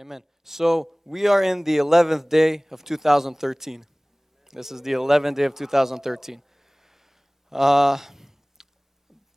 Amen. So we are in the 11th day of 2013. This is the 11th day of 2013. Uh,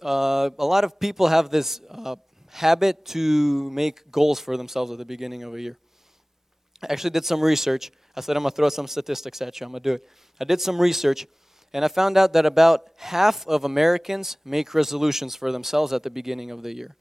uh, a lot of people have this uh, habit to make goals for themselves at the beginning of a year. I actually did some research. I said, I'm going to throw some statistics at you. I'm going to do it. I did some research, and I found out that about half of Americans make resolutions for themselves at the beginning of the year.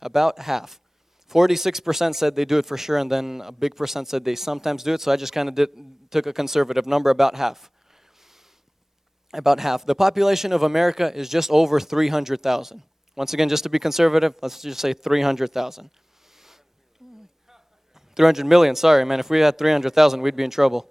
About half. 46% said they do it for sure, and then a big percent said they sometimes do it, so I just kind of took a conservative number, about half. About half. The population of America is just over 300,000. Once again, just to be conservative, let's just say 300,000. 300 million, sorry, man. If we had 300,000, we'd be in trouble.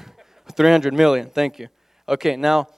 300 million, thank you. Okay, now,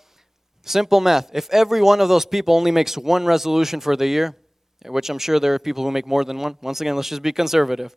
simple math. If every one of those people only makes one resolution for the year, which I'm sure there are people who make more than one, once again, let's just be conservative.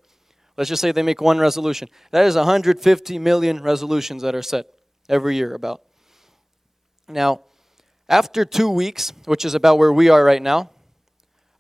Let's just say they make one resolution. That is 150 million resolutions that are set every year about. Now, after two weeks, which is about where we are right now,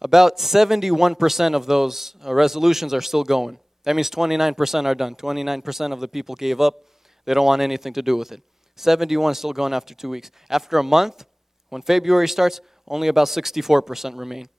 about 71% of those uh, resolutions are still going. That means 29% are done. 29% of the people gave up. They don't want anything to do with it. 71 still going after two weeks. After a month, when February starts, only about 64% remain.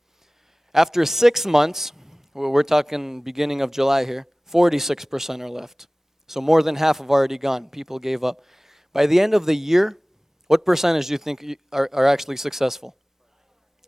After six months, we're talking beginning of July here, 46% are left. So more than half have already gone. People gave up. By the end of the year, what percentage do you think are, are actually successful?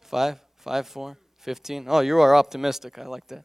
Five? Five, four, fifteen? Oh, you are optimistic. I like that.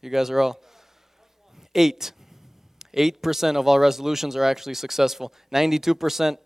You guys are all. Eight. 8% of all resolutions are actually successful. 92%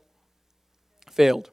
failed.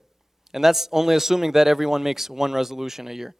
And that's only assuming that everyone makes one resolution a year.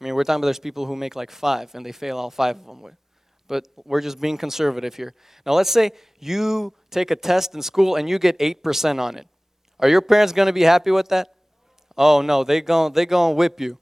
I mean, we're talking about there's people who make like five and they fail all five of them. But we're just being conservative here. Now, let's say you take a test in school and you get 8% on it. Are your parents going to be happy with that? Oh no, they going they to whip you.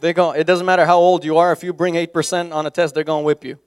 They going it doesn't matter how old you are if you bring 8% on a test, they're going to whip you.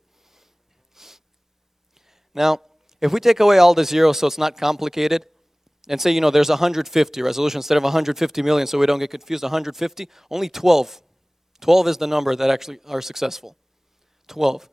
Now, if we take away all the zeros so it's not complicated and say, you know, there's 150 resolution instead of 150 million so we don't get confused, 150, only 12. 12 is the number that actually are successful. 12.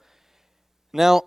Now,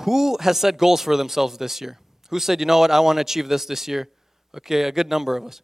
who has set goals for themselves this year? Who said, you know what, I want to achieve this this year? Okay, a good number of us.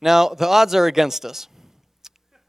Now, the odds are against us.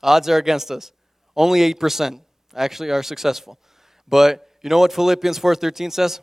Odds are against us. Only 8% actually are successful. But you know what Philippians 4:13 says?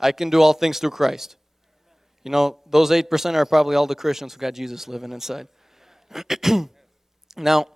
I can do all things through Christ. You know, those 8% are probably all the Christians who got Jesus living inside. now,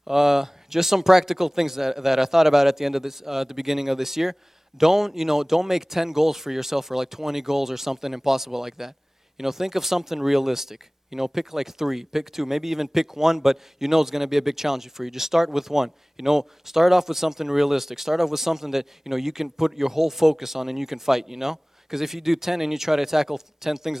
uh, just some practical things that, that I thought about at the end of this, uh, the beginning of this year. Don't, you know, don't make 10 goals for yourself or like 20 goals or something impossible like that. You know, think of something realistic. You know, pick like three, pick two, maybe even pick one, but you know it's going to be a big challenge for you. Just start with one. You know, start off with something realistic. Start off with something that, you know, you can put your whole focus on and you can fight, you know? Because if you do 10 and you try to tackle 10 things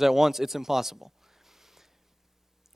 at once, it's impossible.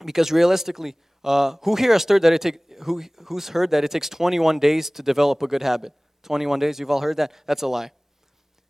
Because realistically, uh, who here has heard that it take, who, who's heard that it takes 21 days to develop a good habit? 21 days, you've all heard that? That's a lie.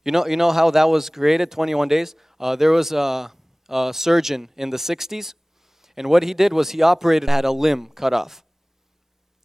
You know, you know how that was created, 21 days? Uh, there was a, uh, surgeon in the 60s, and what he did was he operated, had a limb cut off.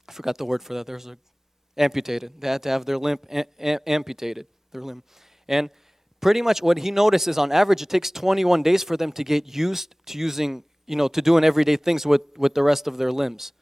I forgot the word for that. There's a amputated. They had to have their limb a- a- amputated, their limb. And pretty much what he notices on average it takes 21 days for them to get used to using, you know, to doing everyday things with, with the rest of their limbs.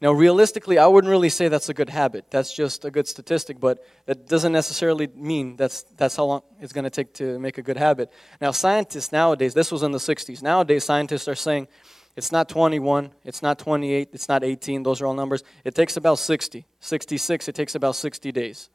Now, realistically, I wouldn't really say that's a good habit. That's just a good statistic, but that doesn't necessarily mean that's, that's how long it's going to take to make a good habit. Now, scientists nowadays, this was in the 60s, nowadays scientists are saying it's not 21, it's not 28, it's not 18, those are all numbers. It takes about 60. 66, it takes about 60 days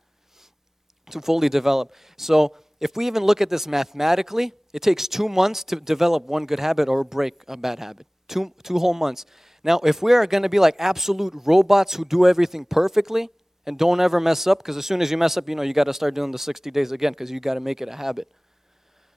to fully develop. So, if we even look at this mathematically, it takes two months to develop one good habit or break a bad habit. Two, two whole months. Now, if we are going to be like absolute robots who do everything perfectly and don't ever mess up, because as soon as you mess up, you know, you got to start doing the 60 days again because you got to make it a habit.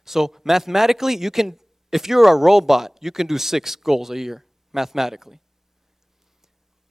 So, mathematically, you can, if you're a robot, you can do six goals a year, mathematically.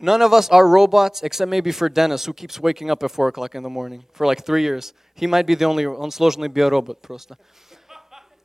None of us are robots except maybe for Dennis, who keeps waking up at 4 o'clock in the morning for like three years. He might be the only, он сложный биоробот просто.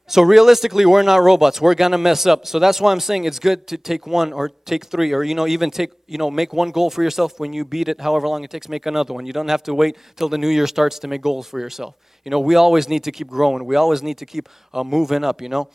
So realistically, we're not robots. We're gonna mess up. So that's why I'm saying it's good to take one or take three, or you know, even take you know, make one goal for yourself. When you beat it, however long it takes, make another one. You don't have to wait till the new year starts to make goals for yourself. You know, we always need to keep growing. We always need to keep uh, moving up. You know,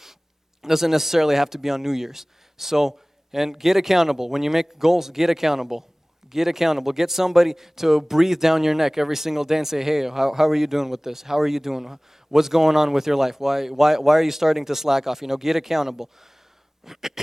it doesn't necessarily have to be on New Year's. So and get accountable. When you make goals, get accountable. Get accountable. Get somebody to breathe down your neck every single day and say, hey, how, how are you doing with this? How are you doing? What's going on with your life? Why, why, why are you starting to slack off? You know, get accountable.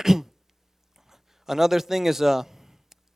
Another thing is, uh,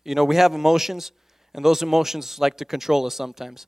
you know, we have emotions, and those emotions like to control us sometimes.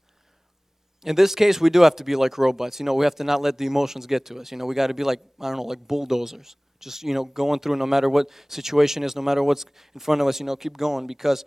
In this case, we do have to be like robots. You know, we have to not let the emotions get to us. You know, we got to be like, I don't know, like bulldozers. Just, you know, going through no matter what situation is, no matter what's in front of us, you know, keep going because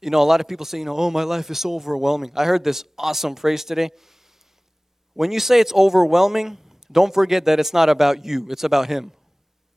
you know, a lot of people say, you know, oh, my life is so overwhelming. I heard this awesome phrase today. When you say it's overwhelming, don't forget that it's not about you, it's about Him.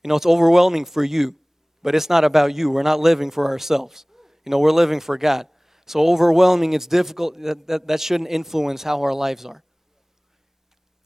You know, it's overwhelming for you, but it's not about you. We're not living for ourselves. You know, we're living for God. So, overwhelming, it's difficult. That, that, that shouldn't influence how our lives are.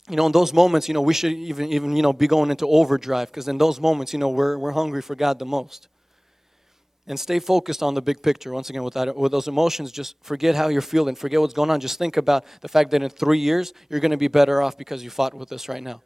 You know, in those moments, you know, we should even, even you know, be going into overdrive because in those moments, you know, we're, we're hungry for God the most and stay focused on the big picture. Once again, with, that, with those emotions, just forget how you're feeling, forget what's going on. Just think about the fact that in three years, you're going to be better off because you fought with this right now.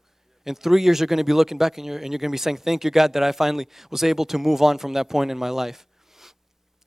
In three years, you're going to be looking back and you're, and you're going to be saying, Thank you, God, that I finally was able to move on from that point in my life.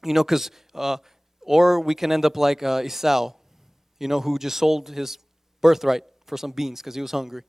You know, because, uh, or we can end up like uh, Esau, you know, who just sold his birthright for some beans because he was hungry.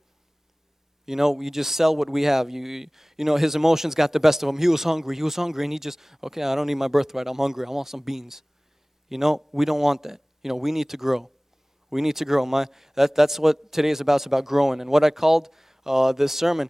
You know, we just sell what we have. You, you know, his emotions got the best of him. He was hungry. He was hungry, and he just, okay, I don't need my birthright. I'm hungry. I want some beans. You know, we don't want that. You know, we need to grow. We need to grow. My, that, that's what today is about. It's about growing. And what I called uh, this sermon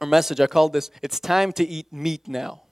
or message, I called this, It's Time to Eat Meat Now.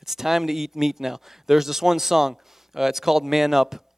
It's time to eat meat now. There's this one song. Uh, it's called Man Up.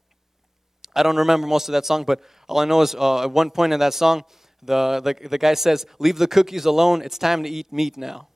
I don't remember most of that song, but all I know is uh, at one point in that song, the, the, the guy says, Leave the cookies alone. It's time to eat meat now.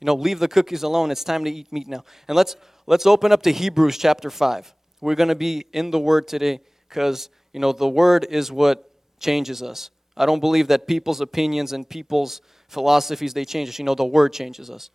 You know, leave the cookies alone. It's time to eat meat now. And let's, let's open up to Hebrews chapter 5. We're going to be in the Word today because, you know, the Word is what changes us. I don't believe that people's opinions and people's philosophies, they change us. You know, the Word changes us.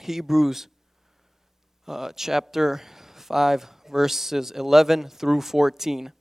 Hebrews uh, chapter 5, verses 11 through 14.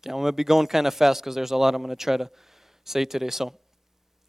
Okay, I'm going to be going kind of fast because there's a lot I'm going to try to say today. So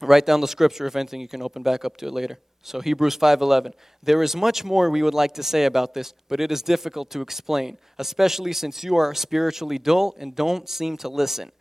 write down the scripture. If anything, you can open back up to it later. So Hebrews 5:11. There is much more we would like to say about this, but it is difficult to explain, especially since you are spiritually dull and don't seem to listen.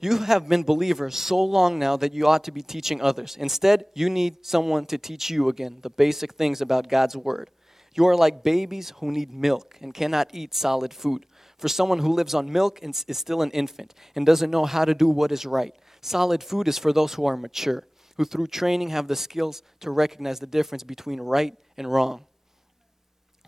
You have been believers so long now that you ought to be teaching others. Instead, you need someone to teach you again the basic things about God's word. You are like babies who need milk and cannot eat solid food for someone who lives on milk and is still an infant and doesn't know how to do what is right. Solid food is for those who are mature, who through training have the skills to recognize the difference between right and wrong.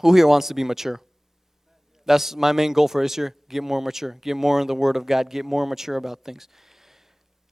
Who here wants to be mature? That's my main goal for this year. Get more mature. Get more in the Word of God. Get more mature about things.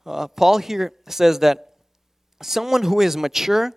Uh, Paul here says that someone who is mature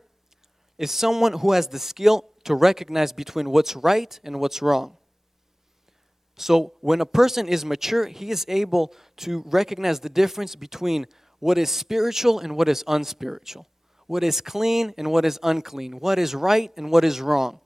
is someone who has the skill to recognize between what's right and what's wrong. So when a person is mature, he is able to recognize the difference between what is spiritual and what is unspiritual, what is clean and what is unclean, what is right and what is wrong.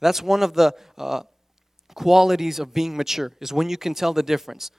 That's one of the uh, qualities of being mature, is when you can tell the difference.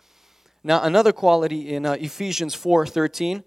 Now, another quality in uh, Ephesians 4.13,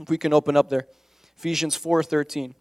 if we can open up there, Ephesians 4.13.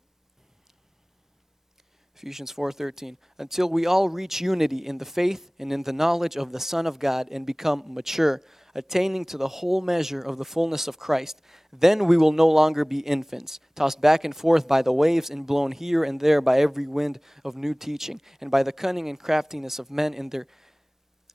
Ephesians 4:13 until we all reach unity in the faith and in the knowledge of the Son of God and become mature attaining to the whole measure of the fullness of Christ then we will no longer be infants tossed back and forth by the waves and blown here and there by every wind of new teaching and by the cunning and craftiness of men in their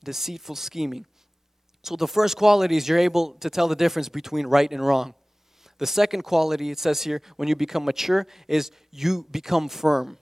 deceitful scheming. So the first quality is you're able to tell the difference between right and wrong. The second quality it says here when you become mature is you become firm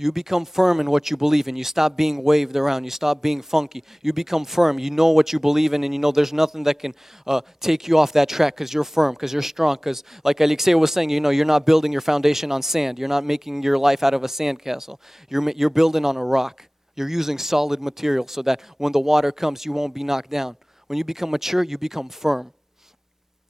you become firm in what you believe in. You stop being waved around. You stop being funky. You become firm. You know what you believe in, and you know there's nothing that can uh, take you off that track because you're firm, because you're strong. Because, like Alexei was saying, you know, you're not building your foundation on sand. You're not making your life out of a sandcastle. You're, you're building on a rock. You're using solid material so that when the water comes, you won't be knocked down. When you become mature, you become firm.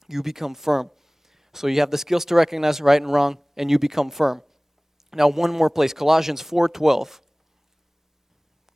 you become firm. So you have the skills to recognize right and wrong, and you become firm. Now, one more place, Colossians 4.12.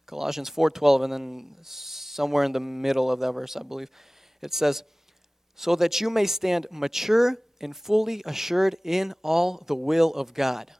Colossians 4.12, and then somewhere in the middle of that verse, I believe, it says, So that you may stand mature and fully assured in all the will of God.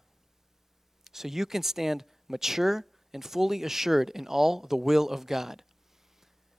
So you can stand mature and fully assured in all the will of God.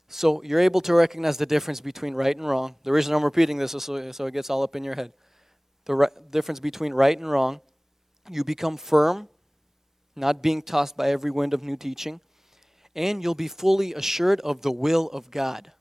So you're able to recognize the difference between right and wrong. The reason I'm repeating this is so, so it gets all up in your head. The difference between right and wrong. You become firm, not being tossed by every wind of new teaching, and you'll be fully assured of the will of God.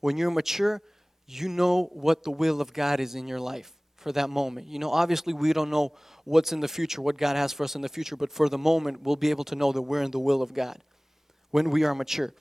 When you're mature, you know what the will of God is in your life for that moment. You know, obviously, we don't know what's in the future, what God has for us in the future, but for the moment, we'll be able to know that we're in the will of God when we are mature.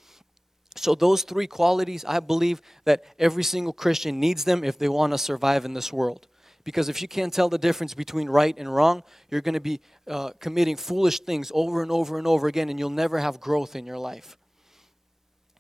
So, those three qualities, I believe that every single Christian needs them if they want to survive in this world. Because if you can't tell the difference between right and wrong, you're going to be uh, committing foolish things over and over and over again, and you'll never have growth in your life.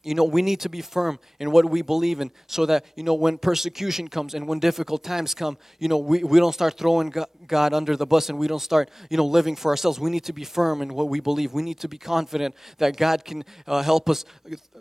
You know, we need to be firm in what we believe in so that, you know, when persecution comes and when difficult times come, you know, we, we don't start throwing God under the bus and we don't start, you know, living for ourselves. We need to be firm in what we believe. We need to be confident that God can uh, help us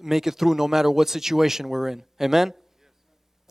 make it through no matter what situation we're in. Amen?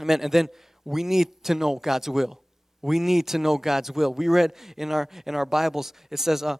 Amen. And then we need to know God's will. We need to know God's will. We read in our in our Bibles, it says, uh,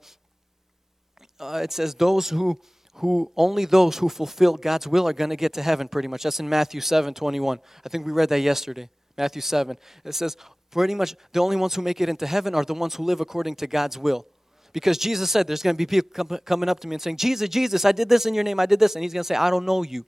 uh, it says those who who only those who fulfill God's will are going to get to heaven pretty much. That's in Matthew 7 21. I think we read that yesterday. Matthew 7. It says pretty much the only ones who make it into heaven are the ones who live according to God's will. Because Jesus said there's going to be people coming up to me and saying, Jesus, Jesus, I did this in your name, I did this. And he's going to say, I don't know you.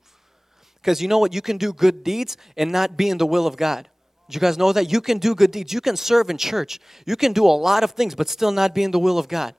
Because you know what? You can do good deeds and not be in the will of God. Do you guys know that? You can do good deeds. You can serve in church. You can do a lot of things, but still not be in the will of God.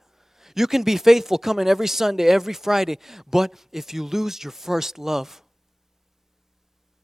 You can be faithful, coming every Sunday, every Friday, but if you lose your first love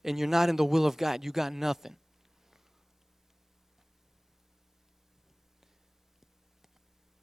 and you're not in the will of God, you got nothing.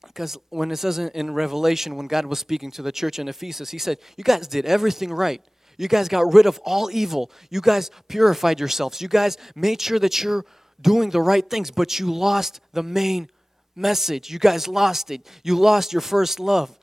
Because when it says in, in, Revelation, when God was speaking to the church in Ephesus, He said, You guys did everything right. You guys got rid of all evil. You guys purified yourselves. You guys made sure that you're doing the right things, but you lost the main message. You guys lost it. You lost your first love.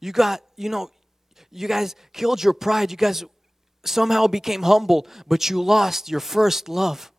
You got, you know, you guys killed your pride. You guys somehow became humble, but you lost your first love.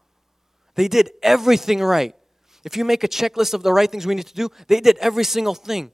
They did everything right. If you make a checklist of the right things we need to do, they did every single thing.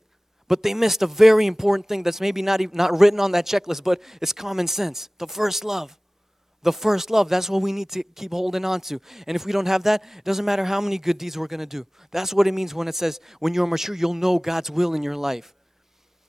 But they missed a very important thing that's maybe not, even, not written on that checklist, but it's common sense the first love the first love. That's what we need to keep holding on to. And if we don't have that, it doesn't matter how many good deeds we're going to do. That's what it means when it says when you're mature, you'll know God's will in your life.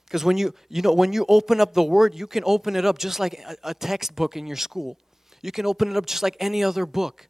Because when you you know when you open up the word, you can open it up just like a, a textbook in your school. You can open it up just like any other book.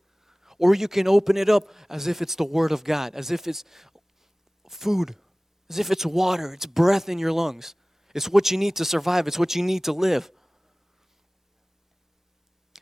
Or you can open it up as if it's the word of God, as if it's food, as if it's water, it's breath in your lungs. It's what you need to survive, it's what you need to live.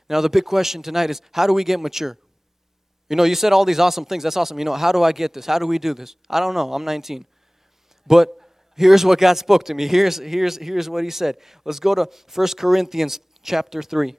Now, the big question tonight is how do we get mature? You know, you said all these awesome things. That's awesome. You know, how do I get this? How do we do this? I don't know. I'm 19. But here's what God spoke to me. Here's, here's, here's what He said. Let's go to 1 Corinthians chapter 3.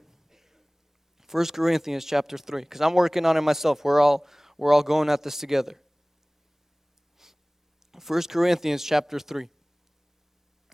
1 Corinthians chapter 3. Because I'm working on it myself. We're all, we're all going at this together. 1 Corinthians chapter 3.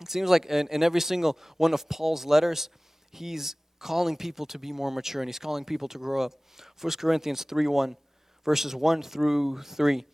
It seems like in, in every single one of Paul's letters, he's calling people to be more mature and he's calling people to grow up. 1 Corinthians 3 1, verses 1 through 3.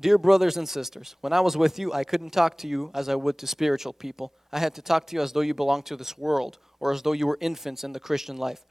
Dear brothers and sisters, when I was with you, I couldn't talk to you as I would to spiritual people. I had to talk to you as though you belonged to this world or as though you were infants in the Christian life.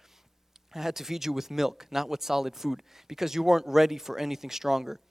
I had to feed you with milk, not with solid food, because you weren't ready for anything stronger.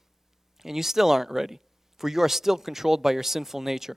And you still aren't ready, for you are still controlled by your sinful nature.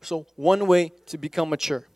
So, one way to become mature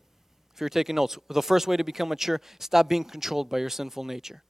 if you're taking notes, the first way to become mature, stop being controlled by your sinful nature.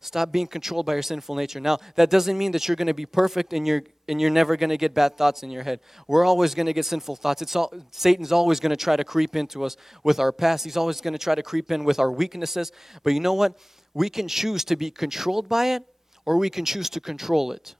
Stop being controlled by your sinful nature. Now, that doesn't mean that you're going to be perfect and you're and you're never going to get bad thoughts in your head. We're always going to get sinful thoughts. It's all Satan's always going to try to creep into us with our past. He's always going to try to creep in with our weaknesses. But you know what? We can choose to be controlled by it or we can choose to control it.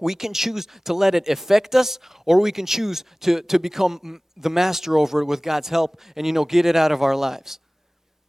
We can choose to let it affect us, or we can choose to, to become the master over it with God's help and, you know, get it out of our lives.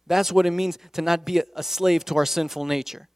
That's what it means to not be a slave to our sinful nature.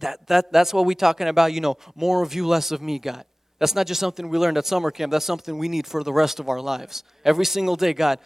That, that, that's what we're talking about, you know, more of you, less of me, God. That's not just something we learned at summer camp, that's something we need for the rest of our lives. Every single day, God,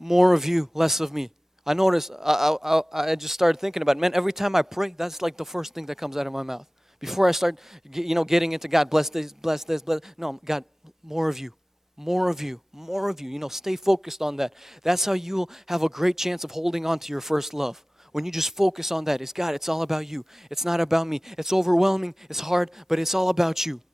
more of you, less of me. I noticed, I, I, I just started thinking about it. Man, every time I pray, that's like the first thing that comes out of my mouth. Before I start, you know, getting into God, bless this, bless this, bless. No, God, more of you, more of you, more of you. You know, stay focused on that. That's how you'll have a great chance of holding on to your first love. When you just focus on that, it's God, it's all about you. It's not about me. It's overwhelming, it's hard, but it's all about you.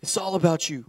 It's all about you.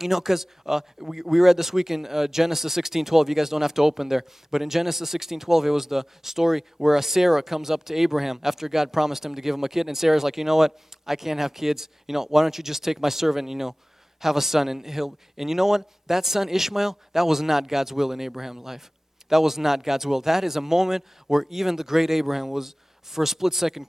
You know, because uh, we, we read this week in uh, Genesis 16 12. You guys don't have to open there. But in Genesis 16 12, it was the story where Sarah comes up to Abraham after God promised him to give him a kid. And Sarah's like, you know what? I can't have kids. You know, why don't you just take my servant, you know, have a son? And he'll, and you know what? That son, Ishmael, that was not God's will in Abraham's life. That was not God's will. That is a moment where even the great Abraham was, for a split second,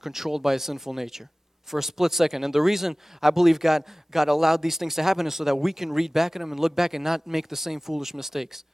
controlled by a sinful nature for a split second. And the reason I believe God, God allowed these things to happen is so that we can read back at them and look back and not make the same foolish mistakes.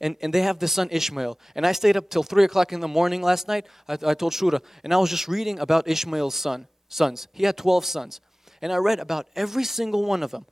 And, and they have this son Ishmael. And I stayed up till 3 o'clock in the morning last night. I, I told Shura. And I was just reading about Ishmael's son, sons. He had 12 sons. And I read about every single one of them.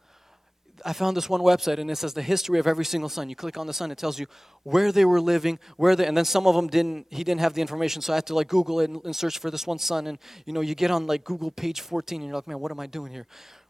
I found this one website and it says the history of every single son. You click on the son, it tells you where they were living, where they, and then some of them didn't. He didn't have the information, so I had to like Google it and, and search for this one son. And you know, you get on like Google page 14, and you're like, man, what am I doing here?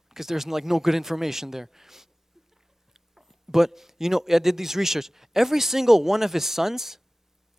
Because there's like no good information there. But you know, I did these research. Every single one of his sons,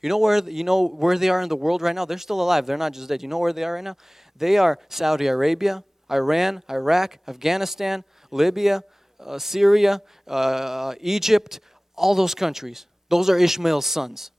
you know where you know where they are in the world right now. They're still alive. They're not just dead. You know where they are right now? They are Saudi Arabia, Iran, Iraq, Afghanistan, Libya uh, Syria, uh, Egypt, all those countries. Those are Ishmael's sons.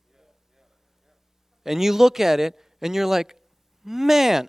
And you look at it and you're like, man,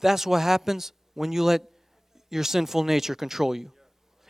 that's what happens when you let your sinful nature control you.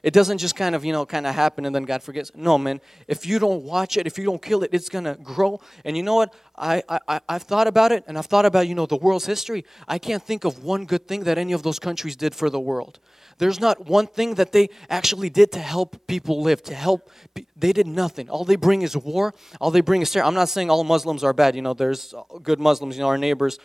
It doesn't just kind of, you know, kind of happen and then God forgets. No, man. If you don't watch it, if you don't kill it, it's going to grow. And you know what? I, I, I've thought about it and I've thought about, you know, the world's history. I can't think of one good thing that any of those countries did for the world. There's not one thing that they actually did to help people live, to help. They did nothing. All they bring is war. All they bring is terror. I'm not saying all Muslims are bad. You know, there's good Muslims. You know, our neighbors,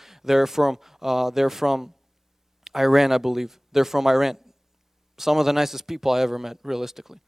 they're from, uh, they're from Iran, I believe. They're from Iran some of the nicest people I ever met, realistically.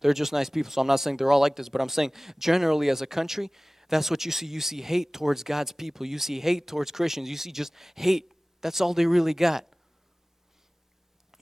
They're just nice people. So I'm not saying they're all like this, but I'm saying generally as a country, that's what you see. You see hate towards God's people. You see hate towards Christians. You see just hate. That's all they really got.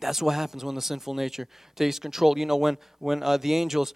That's what happens when the sinful nature takes control. You know, when, when uh, the angels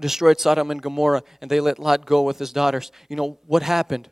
destroyed Sodom and Gomorrah and they let Lot go with his daughters, you know, what happened?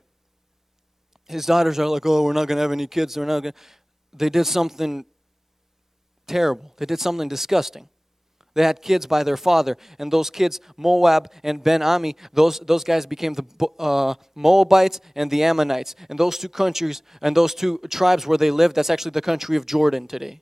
His daughters are like, oh, we're not going to have any kids. They're not going They did something terrible. They did something disgusting. They had kids by their father, and those kids, Moab and Ben Ami, those, those guys became the uh, Moabites and the Ammonites. And those two countries and those two tribes where they lived, that's actually the country of Jordan today.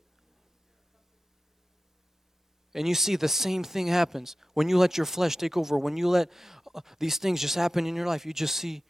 And you see the same thing happens when you let your flesh take over, when you let uh, these things just happen in your life, you just see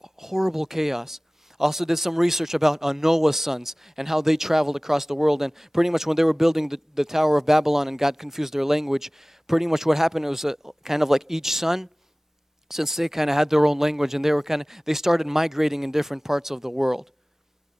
horrible chaos also did some research about uh, Noah's sons and how they traveled across the world. And pretty much when they were building the, the Tower of Babylon and God confused their language, pretty much what happened was kind of like each son, since they kind of had their own language and they were kind of, they started migrating in different parts of the world.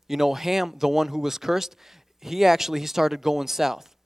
You know, Ham, the one who was cursed, he actually, he started going south,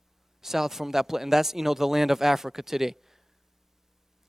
south from that place. And that's, you know, the land of Africa today.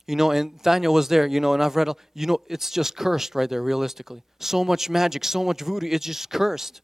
You know, and Daniel was there, you know, and I've read, you know, it's just cursed right there, realistically. So much magic, so much voodoo, it's just cursed.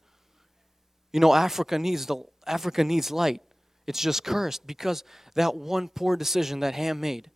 You know, Africa needs the Africa needs light. It's just cursed because that one poor decision that Ham made.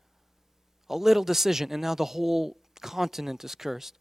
A little decision, and now the whole continent is cursed.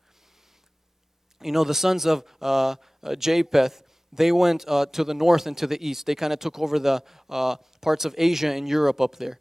You know, the sons of uh, uh, Japheth, they went uh, to the north and to the east. They kind of took over the uh, parts of Asia and Europe up there.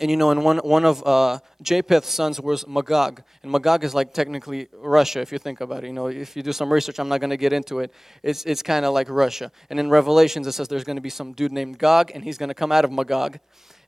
And you know, and one, one of uh, Japheth's sons was Magog. And Magog is like technically Russia, if you think about it. You know, if you do some research, I'm not going to get into it. It's, it's kind of like Russia. And in Revelations, it says there's going to be some dude named Gog, and he's going to come out of Magog.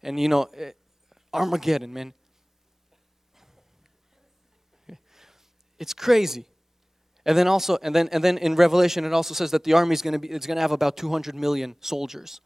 And you know, eh, Armageddon, man. It's crazy. And then also, and then, and then in Revelation, it also says that the army is going to be, it's going to have about 200 million soldiers.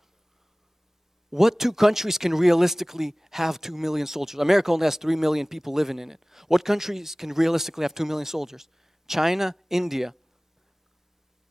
What two countries can realistically have 2 million soldiers? America only has 3 million people living in it. What countries can realistically have 2 million soldiers? China, India.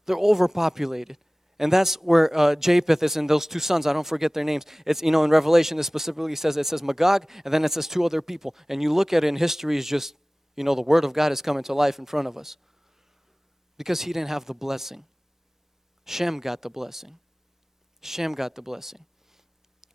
They're overpopulated. And that's where uh, Japheth is and those two sons. I don't forget their names. It's, you know, in Revelation, it specifically says, it says Magog, and then it says two other people. And you look at it in history, is just, you know, the word of God is coming to life in front of us. Because he didn't have the blessing. Shem got the blessing. Shem got the blessing.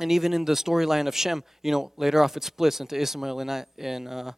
And even in the storyline of Shem, you know, later off it splits into Ishmael and, and uh,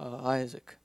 uh, Isaac.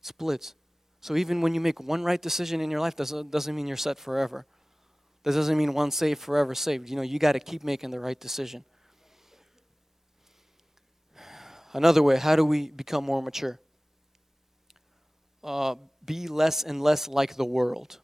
It splits. So even when you make one right decision in your life, doesn't, doesn't mean you're set forever. That doesn't mean one saved, forever saved. You know, you got to keep making the right decision. Another way, how do we become more mature? Uh, be less and less like the world.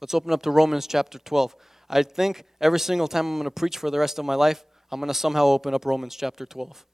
Let's open up to Romans chapter 12. I think every single time I'm going to preach for the rest of my life, I'm going to somehow open up Romans chapter 12.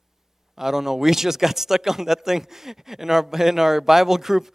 I don't know. We just got stuck on that thing in our, in our Bible group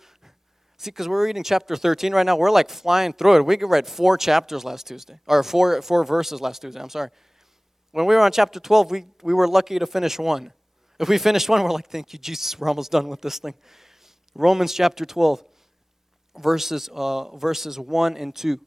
See, because we're reading chapter 13 right now, we're like flying through it. We read four chapters last Tuesday, or four, four verses last Tuesday, I'm sorry. When we were on chapter 12, we, we were lucky to finish one. If we finished one, we're like, thank you, Jesus, we're almost done with this thing. Romans chapter 12, verses, uh, verses 1 and 2.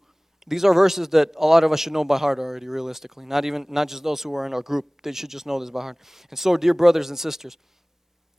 These are verses that a lot of us should know by heart already, realistically. Not even not just those who are in our group. They should just know this by heart. And so, dear brothers and sisters,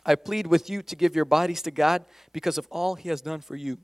I plead with you to give your bodies to God because of all He has done for you.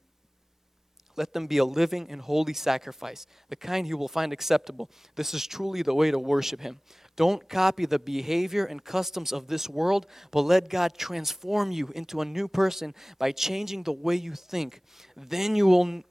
Let them be a living and holy sacrifice, the kind He will find acceptable. This is truly the way to worship Him. Don't copy the behavior and customs of this world, but let God transform you into a new person by changing the way you think. Then you will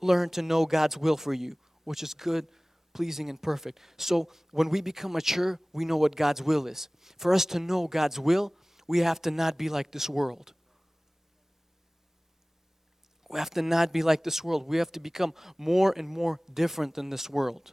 learn to know God's will for you, which is good, pleasing, and perfect. So when we become mature, we know what God's will is. For us to know God's will, we have to not be like this world. We have to not be like this world. We have to become more and more different than this world.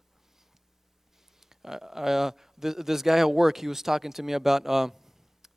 Uh, uh, this, this, guy at work, he was talking to me about uh,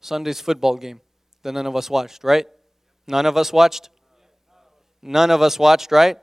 Sunday's football game that none of us watched, right? None of us watched? None of us watched, right?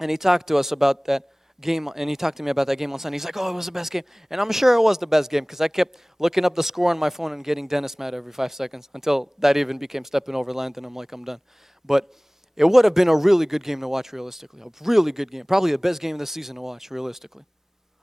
And he talked to us about that game, and he talked to me about that game on Sunday. He's like, "Oh, it was the best game," and I'm sure it was the best game because I kept looking up the score on my phone and getting Dennis mad every five seconds until that even became stepping over land, and I'm like, "I'm done." But it would have been a really good game to watch realistically, a really good game, probably the best game of the season to watch realistically.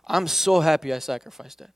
I'm so happy I sacrificed that.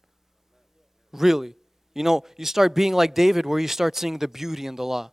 Really, you know, you start being like David, where you start seeing the beauty in the law.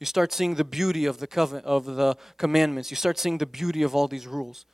You start seeing the beauty of the covenant, of the commandments. You start seeing the beauty of all these rules.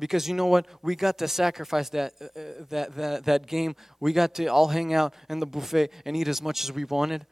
Because you know what? We got to sacrifice that, uh, uh, that, that, that game. We got to all hang out in the buffet and eat as much as we wanted.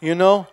You know?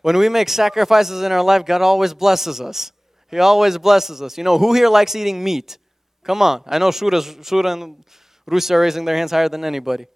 When we make sacrifices in our life, God always blesses us. He always blesses us. You know, who here likes eating meat? Come on. I know Shura and Rusa are raising their hands higher than anybody.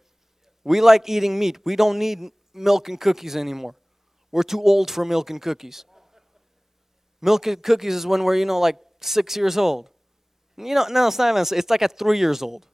We like eating meat. We don't need milk and cookies anymore. We're too old for milk and cookies. Milk and cookies is when we're, you know, like six years old. You know, no, it's not even, it's like at three years old.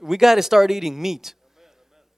We got to start eating meat.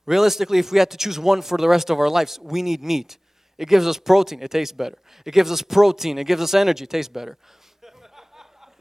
Realistically, if we had to choose one for the rest of our lives, we need meat. It gives us protein, it tastes better. It gives us protein, it gives us energy, it tastes better.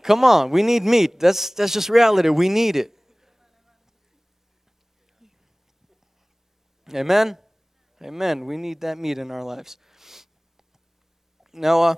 Come on, we need meat. That's, that's just reality. We need it. Amen? Amen. We need that meat in our lives. Now, uh,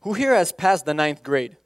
who here has passed the ninth grade?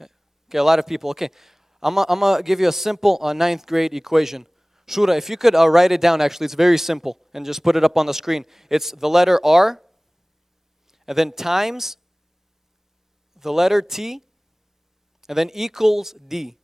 Okay, a lot of people. Okay, I'm going to give you a simple uh, ninth grade equation. Shura, if you could uh, write it down, actually, it's very simple, and just put it up on the screen. It's the letter R, and then times the letter T, and then equals D.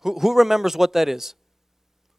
Who, who remembers what that is?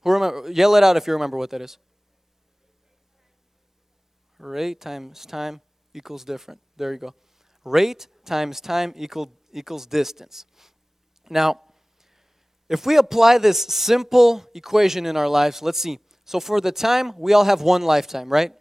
Who remember? Yell it out if you remember what that is. Rate times time equals different. There you go. Rate times time equal equals distance. Now, if we apply this simple equation in our lives, let's see. So for the time, we all have one lifetime, right?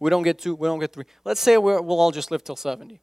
We don't get two, we don't get three. Let's say we will all just live till 70.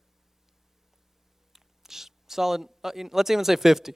Solid, uh, let's even say 50.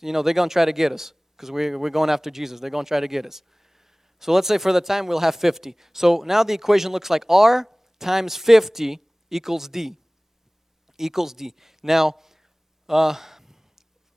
You know, they're going to try to get us because we, we're going after Jesus. They're going to try to get us. So let's say for the time we'll have 50. So now the equation looks like R times 50 equals D equals D. Now, uh,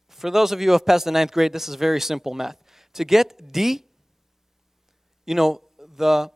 for those of you who have passed the ninth grade, this is very simple math. To get D, you know, the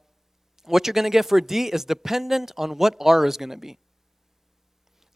what you're going to get for D is dependent on what R is going to be.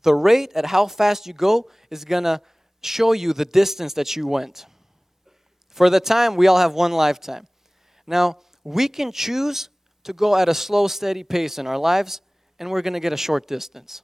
The rate at how fast you go is going to show you the distance that you went. For the time, we all have one lifetime. Now, we can choose to go at a slow, steady pace in our lives, and we're going to get a short distance.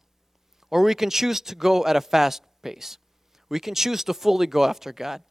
Or we can choose to go at a fast pace. We can choose to fully go after God.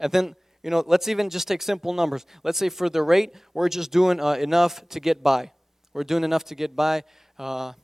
And then, you know, let's even just take simple numbers. Let's say for the rate, we're just doing uh, enough to get by. We're doing enough to get by. Uh,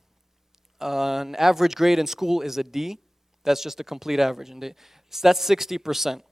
uh, an average grade in school is a D. That's just a complete average. And that's 60%.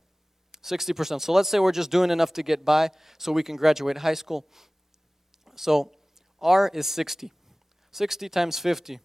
60%. So let's say we're just doing enough to get by so we can graduate high school. So R is 60. 60 times 50.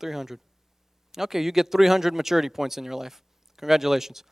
300. Okay, you get 300 maturity points in your life. Congratulations.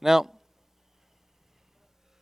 Now,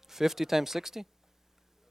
50 times 60?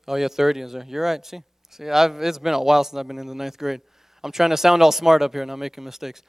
Oh, yeah, 30 is there. You're right. See? See, I've, it's been a while since I've been in the ninth grade. I'm trying to sound all smart up here, and I'm making mistakes.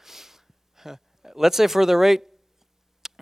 Let's say for the rate,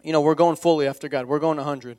you know, we're going fully after God. We're going 100.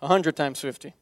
100 times 50.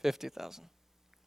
50,000.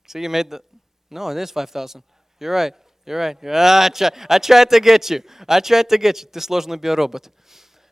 See, you made the. No, it is 5,000. You're right. You're right. Ah, I, try, I tried to get you. I tried to get you. Ты сложно be a robot.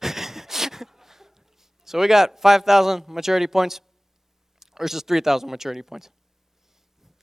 so we got 5,000 maturity points versus 3,000 maturity points.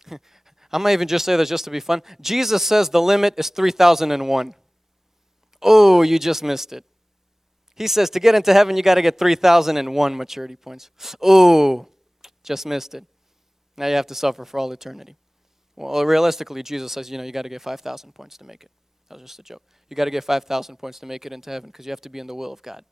I might even just say that just to be fun. Jesus says the limit is 3001. Oh, you just missed it. He says to get into heaven, you got to get 3001 maturity points. Oh, just missed it. Now you have to suffer for all eternity. Well, realistically, Jesus says, you know, you got to get 5,000 points to make it. That was just a joke. You got to get 5,000 points to make it into heaven because you have to be in the will of God.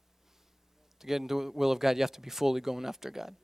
To get into the will of God, you have to be fully going after God.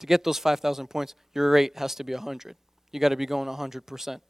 To get those 5,000 points, your rate has to be 100. You got to be going 100%.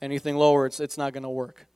Anything lower, it's, it's not going to work.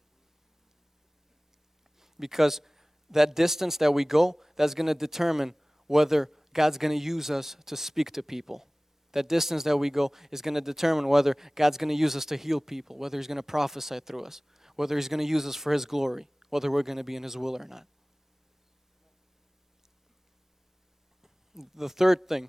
Because that distance that we go, that's going to determine whether God's going to use us to speak to people. That distance that we go is going to determine whether God's going to use us to heal people, whether He's going to prophesy through us, whether He's going to use us for His glory, whether we're going to be in His will or not. The third thing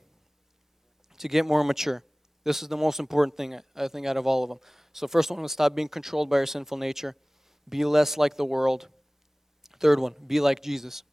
to get more mature. This is the most important thing, I think, out of all of them. So, first one was stop being controlled by our sinful nature, be less like the world. Third one, be like Jesus.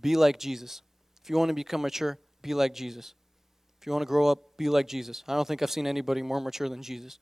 Be like Jesus. If you want to become mature, be like Jesus. If you want to grow up, be like Jesus. I don't think I've seen anybody more mature than Jesus.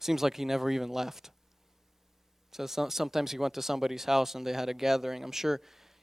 Seems like he never even left. So sometimes he went to somebody's house and they had a gathering. I'm sure,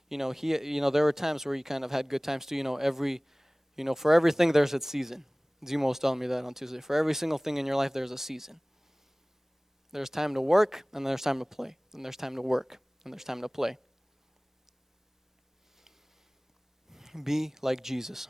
you know, he, you know, there were times where he kind of had good times too. You know, every you know, for everything, there's its season. Zemo was telling me that on Tuesday. For every single thing in your life, there's a season. There's time to work, and there's time to play. And there's time to work, and there's time to play. Be like Jesus.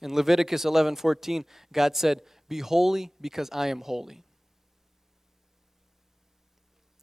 In Leviticus 11:14, God said, "Be holy because I am holy."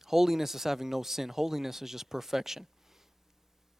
Holiness is having no sin. Holiness is just perfection.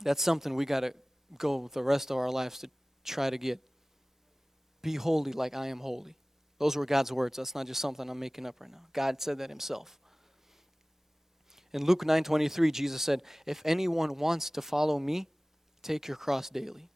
That's something we got to go the rest of our lives to try to get. Be holy like I am holy. Those were God's words. That's not just something I'm making up right now. God said that himself. In Luke 9:23, Jesus said, "If anyone wants to follow me, take your cross daily."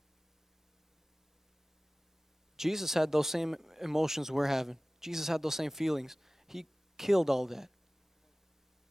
Jesus had those same emotions we're having. Jesus had those same feelings. He killed all that.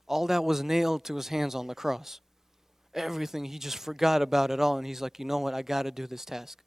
All that was nailed to his hands on the cross. Everything, he just forgot about it all. And he's like, you know what? I got to do this task.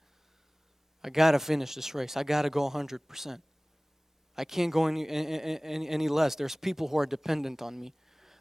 I got to finish this race. I got to go 100%. I can't go any, any, any less. There's people who are dependent on me.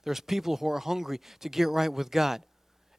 There's people who are hungry to get right with God.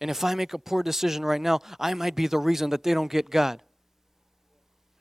And if I make a poor decision right now, I might be the reason that they don't get God.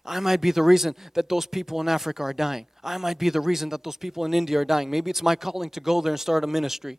I might be the reason that those people in Africa are dying. I might be the reason that those people in India are dying. Maybe it's my calling to go there and start a ministry.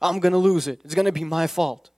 I'm going to lose it. It's going to be my fault.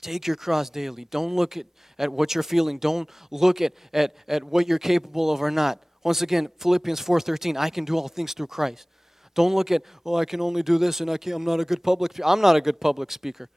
Take your cross daily. Don't look at, at what you're feeling. Don't look at, at, at what you're capable of or not. Once again, Philippians 4.13, I can do all things through Christ. Don't look at, oh, I can only do this and I can't, I'm not a good public speaker. I'm not a good public speaker.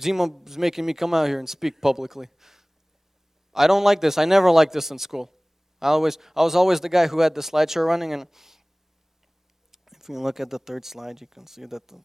Zima is making me come out here and speak publicly. I don't like this. I never liked this in school. I always, I was always the guy who had the slideshow running, and if you look at the third slide, you can see that the,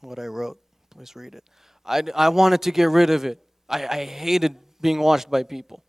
what I wrote. Please read it. I, I wanted to get rid of it. I, I hated being watched by people.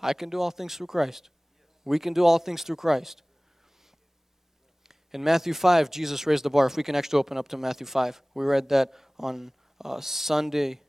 I can do all things through Christ. We can do all things through Christ. In Matthew 5, Jesus raised the bar. If we can actually open up to Matthew 5. We read that on uh, Sunday,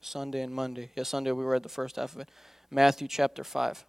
Sunday and Monday. Yeah, Sunday we read the first half of it. Matthew chapter 5.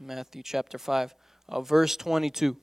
Matthew chapter 5, uh, verse 22.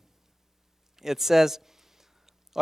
It says,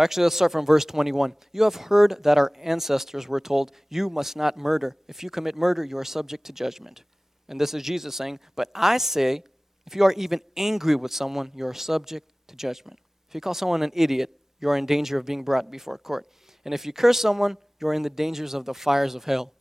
actually, let's start from verse 21. You have heard that our ancestors were told, You must not murder. If you commit murder, you are subject to judgment. And this is Jesus saying, But I say, if you are even angry with someone, you are subject to judgment. If you call someone an idiot, you are in danger of being brought before court. And if you curse someone, you are in the dangers of the fires of hell.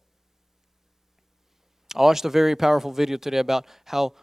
I watched a very powerful video today about how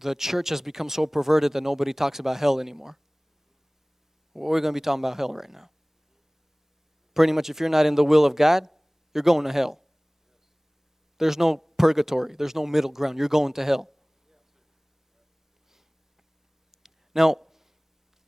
the church has become so perverted that nobody talks about hell anymore. We're going to be talking about hell right now. Pretty much, if you're not in the will of God, you're going to hell. There's no purgatory, there's no middle ground. You're going to hell. Now,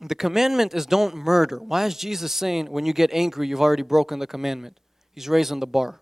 the commandment is don't murder. Why is Jesus saying when you get angry, you've already broken the commandment? He's raising the bar.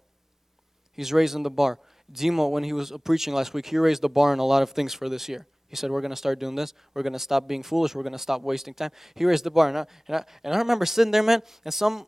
He's raising the bar. Dimo, when he was preaching last week, he raised the bar in a lot of things for this year. He said, We're going to start doing this. We're going to stop being foolish. We're going to stop wasting time. He raised the bar. And I, and, I, and I remember sitting there, man, and some,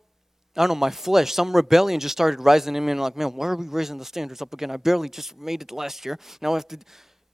I don't know, my flesh, some rebellion just started rising in me. And I'm like, man, why are we raising the standards up again? I barely just made it last year. Now I have to,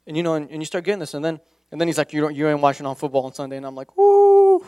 and you know, and, and you start getting this. And then, and then he's like, you, don't, you ain't watching on football on Sunday. And I'm like, woo.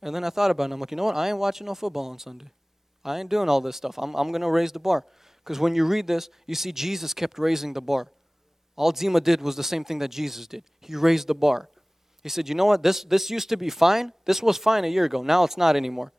And then I thought about it. I'm like, you know what? I ain't watching no football on Sunday. I ain't doing all this stuff. I'm, I'm going to raise the bar. Because when you read this, you see Jesus kept raising the bar. All Zima did was the same thing that Jesus did. He raised the bar. He said, You know what? This, this used to be fine. This was fine a year ago. Now it's not anymore.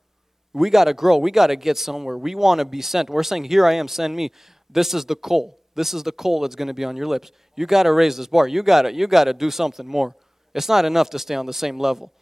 We got to grow. We got to get somewhere. We want to be sent. We're saying, Here I am, send me. This is the coal. This is the coal that's going to be on your lips. You got to raise this bar. You got to you got to do something more. It's not enough to stay on the same level.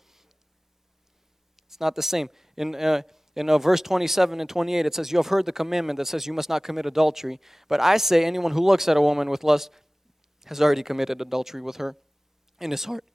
It's not the same. In uh, in uh, verse 27 and 28, it says, You have heard the commandment that says you must not commit adultery. But I say, anyone who looks at a woman with lust has already committed adultery with her in his heart.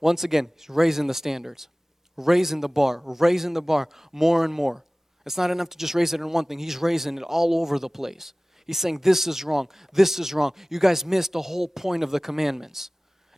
Once again, he's raising the standards, raising the bar, raising the bar more and more. It's not enough to just raise it in one thing, he's raising it all over the place. He's saying, This is wrong, this is wrong. You guys missed the whole point of the commandments.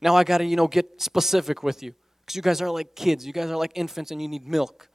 Now I got to, you know, get specific with you because you guys are like kids, you guys are like infants, and you need milk.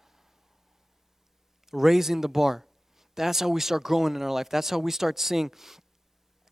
Raising the bar. That's how we start growing in our life. That's how we start seeing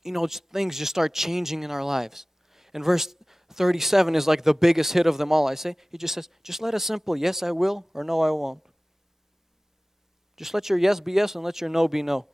you know, things just start changing in our lives. And verse 37 is like the biggest hit of them all. I say, he just says, just let a simple yes, I will, or no, I won't. Just let your yes be yes and let your no be no.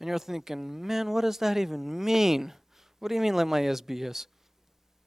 And you're thinking, man, what does that even mean? What do you mean let my yes be yes?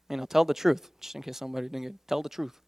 You know, tell the truth, just in case somebody didn't get Tell the truth.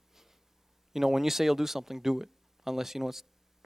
You know, when you say you'll do something, do it. Unless, you know, it's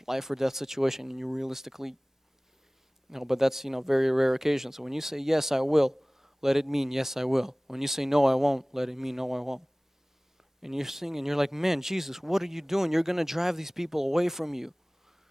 life or death situation and you realistically know, but that's, you know, very rare occasion. So when you say, yes, I will, let it mean, yes, I will. When you say, no, I won't, let it mean, no, I won't. And you're singing, you're like, man, Jesus, what are you doing? You're going to drive these people away from you.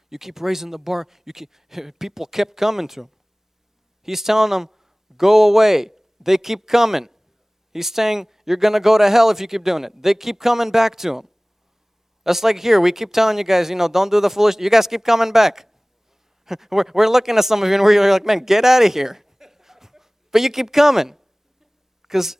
You keep raising the bar. You keep, people kept coming to him. He's telling them, go away. They keep coming. He's saying, you're going to go to hell if you keep doing it. They keep coming back to him. That's like here. We keep telling you guys, you know, don't do the foolish. You guys keep coming back. we're, we're looking at some of you and we're like, man, get out of here. But you keep coming because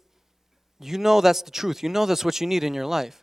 you know that's the truth. You know that's what you need in your life.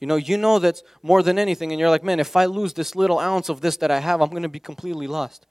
You know, you know that's more than anything, and you're like, man, if I lose this little ounce of this that I have, I'm going to be completely lost.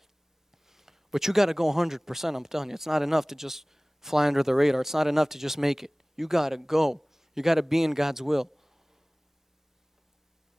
But you got to go 100%. I'm telling you, it's not enough to just fly under the radar. It's not enough to just make it. You got to go. You got to be in God's will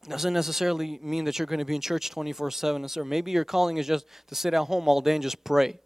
doesn't necessarily mean that you're going to be in church 24 7 and serve. Maybe your calling is just to sit at home all day and just pray.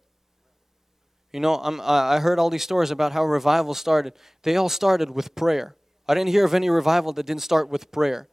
You know, I'm, i heard all these stories about how revival started. They all started with prayer. I didn't hear of any revival that didn't start with prayer.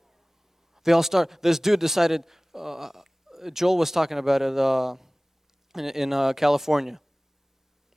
They all start. This dude decided. Uh, Joel was talking about it uh, in, in uh, California.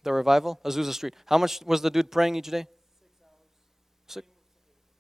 The revival, Azusa Street. How much was the dude praying each day?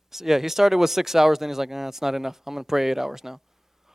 So yeah, he started with six hours, then he's like, that's not enough. I'm going to pray eight hours now.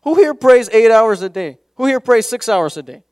Who here prays eight hours a day? Who here prays six hours a day?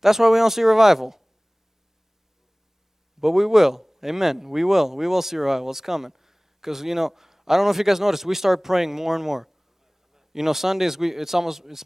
That's why we don't see revival. But we will. Amen. We will. We will see revival. It's coming. Because, you know, I don't know if you guys noticed, we start praying more and more. You know, Sundays, we it's almost, it's,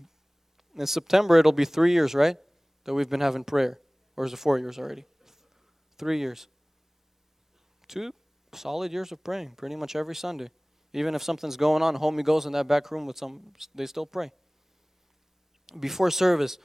in September, it'll be three years, right? that we've been having prayer? Or is it four years already? Three years. Two solid years of praying, pretty much every Sunday. Even if something's going on, homie goes in that back room with some, they still pray. Before service,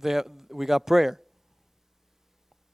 they, we got prayer.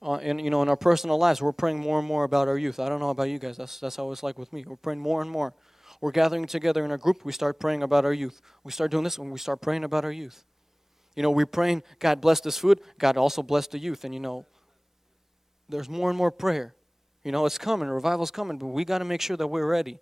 Uh, and you know, in our personal lives, we're praying more and more about our youth. I don't know about you guys. That's that's how it's like with me. We're praying more and more. We're gathering together in a group. We start praying about our youth. We start doing this when we start praying about our youth. You know, we're praying, God bless this food. God also bless the youth. And you know, there's more and more prayer. You know, it's coming. Revival's coming. But we got to make sure that we're ready.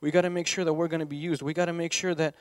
We got to make sure that we're going to be used. We got to make sure that,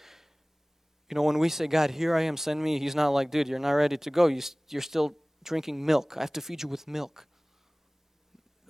you know, when we say, God, here I am, send me, He's not like, dude, you're not ready to go. You're still drinking milk. I have to feed you with milk.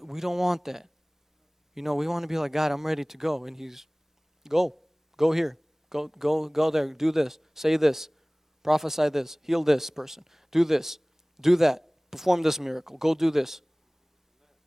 We don't want that. You know, we want to be like, God, I'm ready to go. And He's, go, go here, go, go, go there, do this, say this, prophesy this, heal this person, do this, do that, perform this miracle, go do this.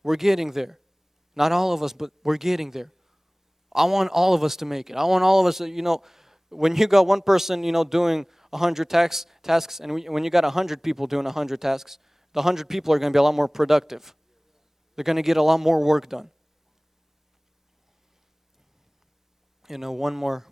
We're getting there. Not all of us, but we're getting there. I want all of us to make it. I want all of us to, you know, when you got one person, you know, doing 100 tax, tasks, and when you got 100 people doing 100 tasks, the 100 people are going to be a lot more productive. They're going to get a lot more work done. You know, one more.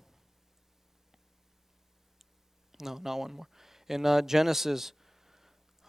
No, not one more. In uh, Genesis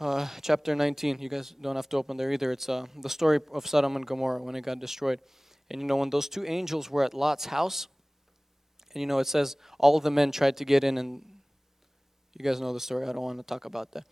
uh, chapter 19, you guys don't have to open there either. It's uh, the story of Sodom and Gomorrah when it got destroyed. And you know, when those two angels were at Lot's house, and you know, it says all the men tried to get in, and you guys know the story. I don't want to talk about that.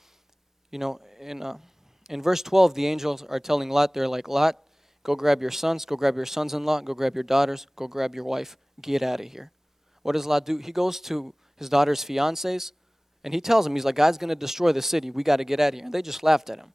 You know, in uh, in verse 12, the angels are telling Lot, they're like, Lot, go grab your sons, go grab your sons-in-law, go grab your daughters, go grab your wife, get out of here. What does Lot do? He goes to his daughter's fiancés, and he tells them, he's like, God's going to destroy the city. We got to get out of here. And they just laughed at him.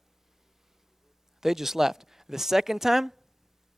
They just laughed. The second time,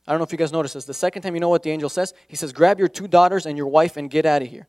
I don't know if you guys noticed this. The second time, you know what the angel says? He says, Grab your two daughters and your wife and get out of here.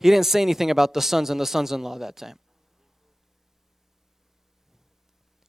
He didn't say anything about the sons and the sons in law that time.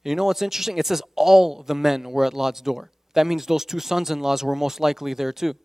You know what's interesting? It says all the men were at Lot's door. That means those two sons in laws were most likely there too.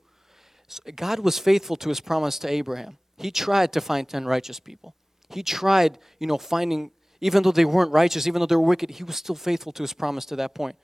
So God was faithful to his promise to Abraham. He tried to find 10 righteous people. He tried, you know, finding, even though they weren't righteous, even though they were wicked, he was still faithful to his promise to that point.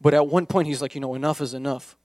But at one point, he's like, you know, enough is enough.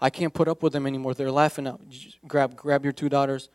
I can't put up with them anymore. They're laughing out. grab, grab your two daughters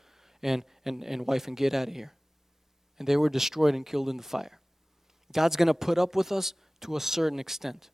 and, and, and wife and get out of here. And they were destroyed and killed in the fire. God's going to put up with us to a certain extent.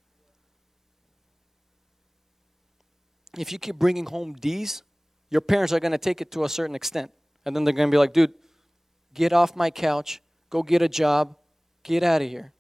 If you keep bringing home D's, your parents are going to take it to a certain extent. And then they're going to be like, dude, get off my couch, go get a job, get out of here.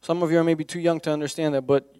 Some of you are maybe too young to understand that, but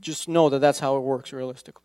just know that that's how it works realistically.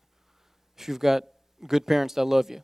If you've got good parents that love you.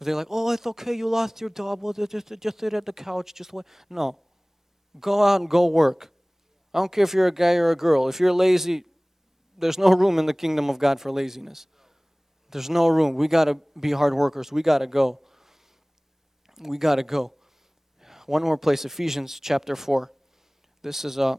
They're like, oh, it's okay, you lost your job. Well, just, just sit at the couch. Just wait. No. Go out and go work. I don't care if you're a guy or a girl. If you're lazy, there's no room in the kingdom of God for laziness. There's no room. We got to be hard workers. We got to go. We got to go. One more place, Ephesians chapter 4. This is a, uh,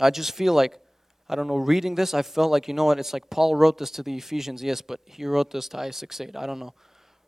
I just feel like, I don't know, reading this, I felt like, you know what, it's like Paul wrote this to the Ephesians, yes, but he wrote this to I 6 8. I don't know.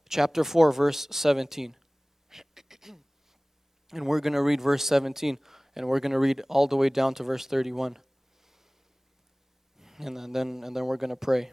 Chapter 4, verse 17. and we're going to read verse 17, and we're going to read all the way down to verse 31. And then, and then we're going to pray.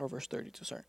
Or verse 32, sorry.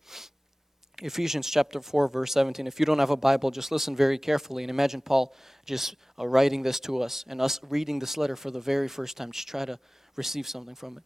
Ephesians chapter 4, verse 17. If you don't have a Bible, just listen very carefully and imagine Paul just uh, writing this to us and us reading this letter for the very first time. Just try to receive something from it.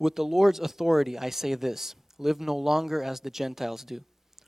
With the Lord's authority, I say this live no longer as the Gentiles do,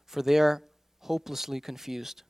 for they are hopelessly confused.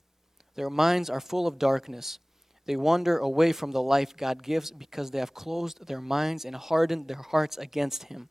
Their minds are full of darkness. They wander away from the life God gives because they have closed their minds and hardened their hearts against Him.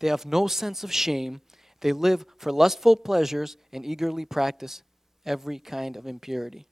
They have no sense of shame they live for lustful pleasures and eagerly practice every kind of impurity.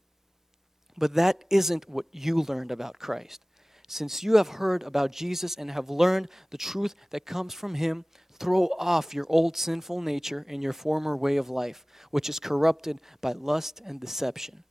But that isn't what you learned about Christ. Since you have heard about Jesus and have learned the truth that comes from him, throw off your old sinful nature and your former way of life, which is corrupted by lust and deception.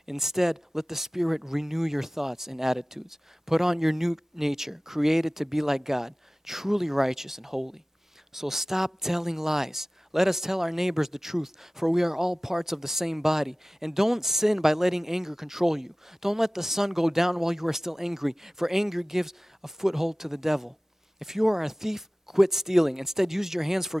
Instead, let the Spirit renew your thoughts and attitudes. Put on your new nature, created to be like God, truly righteous and holy. So stop telling lies. Let us tell our neighbors the truth, for we are all parts of the same body. And don't sin by letting anger control you. Don't let the sun go down while you are still angry, for anger gives a foothold to the devil. If you are a thief, quit stealing. Instead, use your hands for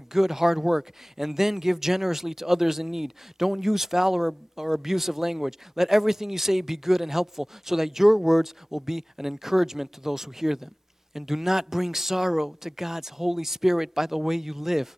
good, hard work, and then give generously to others in need. Don't use foul or, or abusive language. Let everything you say be good and helpful, so that your words will be an encouragement to those who hear them. And do not bring sorrow to God's Holy Spirit by the way you live.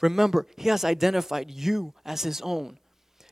Remember, He has identified you as His own,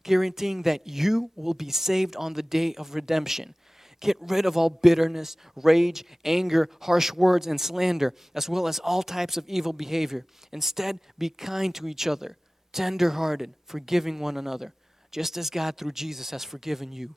guaranteeing that you will be saved on the day of redemption. Get rid of all bitterness, rage, anger, harsh words, and slander, as well as all types of evil behavior. Instead, be kind to each other, tender hearted, forgiving one another, just as God through Jesus has forgiven you.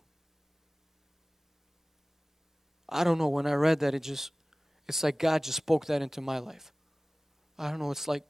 I don't know, when I read that, it just, it's like God just spoke that into my life. I don't know, it's like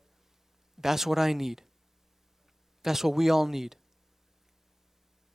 that's what I need. That's what we all need.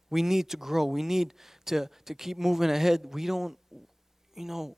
We need to grow. We need to, to keep moving ahead. We don't, you know,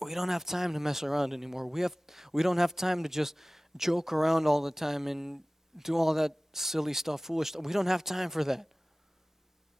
we don't have time to mess around anymore. We have we don't have time to just joke around all the time and do all that silly stuff, foolish stuff. We don't have time for that.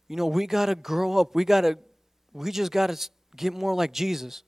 You know, we got to grow up. We got to we just got to get more like Jesus.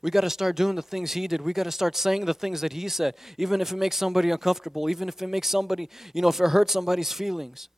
We got to start doing the things he did. We got to start saying the things that he said, even if it makes somebody uncomfortable, even if it makes somebody, you know, if it hurts somebody's feelings.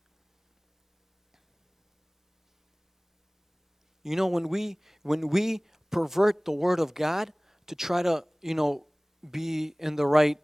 You know, when we when we pervert the word of God to try to, you know, be in the right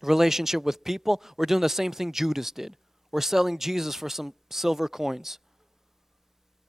relationship with people, we're doing the same thing Judas did. We're selling Jesus for some silver coins.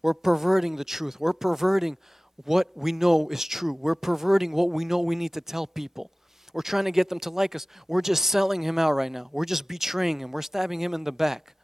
We're perverting the truth. We're perverting what we know is true. We're perverting what we know we need to tell people. We're trying to get them to like us. We're just selling him out right now. We're just betraying him. We're stabbing him in the back.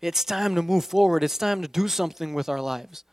It's time to move forward. It's time to do something with our lives.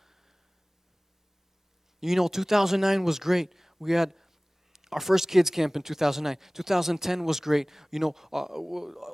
You know, 2009 was great. We had our first kids camp in 2009. 2010 was great. You know, uh,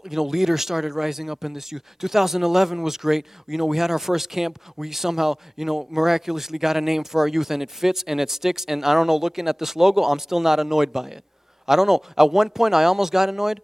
you know, leaders started rising up in this youth. 2011 was great. You know, we had our first camp. We somehow, you know, miraculously got a name for our youth, and it fits and it sticks. And I don't know, looking at this logo, I'm still not annoyed by it. I don't know. At one point, I almost got annoyed,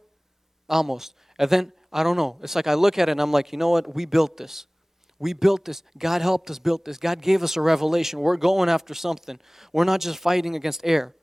almost, and then I don't know. It's like I look at it and I'm like, you know what? We built this. We built this. God helped us build this. God gave us a revelation. We're going after something. We're not just fighting against air.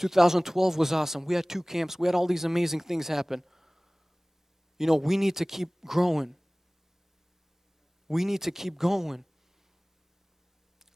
2012 was awesome. We had two camps. We had all these amazing things happen. You know, we need to keep growing. We need to keep going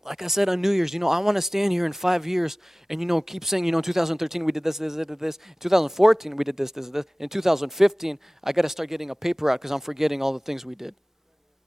like I said on New Year's, you know, I want to stand here in five years and, you know, keep saying, you know, 2013 we did this, this, this, this. 2014 we did this, this, this. In 2015, I got to start getting a paper out because I'm forgetting all the things we did.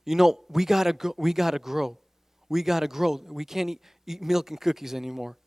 You know, we got to go, we got to grow. We got to grow. We can't eat, eat milk and cookies anymore.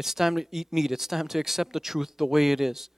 It's time to eat meat. It's time to accept the truth the way it is.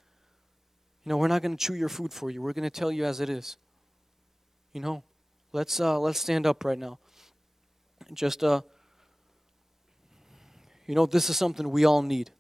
You know, we're not going to chew your food for you. We're going to tell you as it is. You know, let's uh, let's stand up right now. Just uh you know, this is something we all need.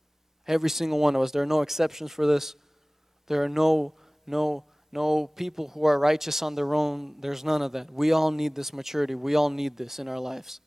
Every single one of us. There are no exceptions for this. There are no, no, no people who are righteous on their own. There's none of that. We all need this maturity. We all need this in our lives.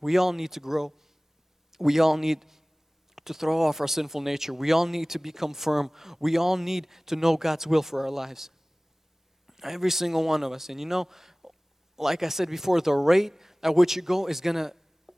We all need to grow. We all need to throw off our sinful nature. We all need to become firm. We all need to know God's will for our lives. Every single one of us. And you know, like I said before, the rate at which you go is going to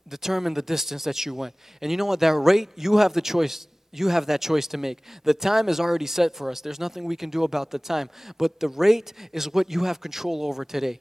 determine the distance that you went. And you know what? That rate, you have the choice. You have that choice to make. The time is already set for us. There's nothing we can do about the time. But the rate is what you have control over today.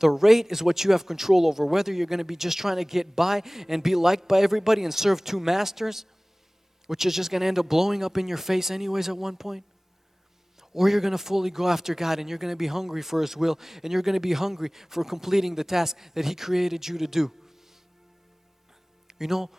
The rate is what you have control over. Whether you're going to be just trying to get by and be liked by everybody and serve two masters, which is just going to end up blowing up in your face, anyways, at one point. Or you're going to fully go after God and you're going to be hungry for His will and you're going to be hungry for completing the task that He created you to do. You know,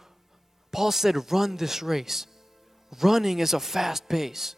Paul said, run this race. Running is a fast pace.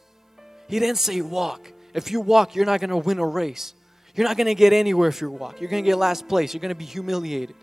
He didn't say walk. If you walk, you're not going to win a race. You're not going to get anywhere if you walk. You're going to get last place. You're going to be humiliated.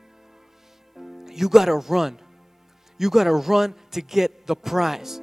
You got to run. You got to run to get the prize.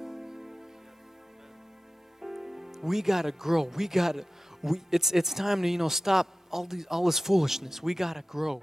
We got to grow. We got to we it's it's time to, you know, stop all these all this foolishness. We got to grow.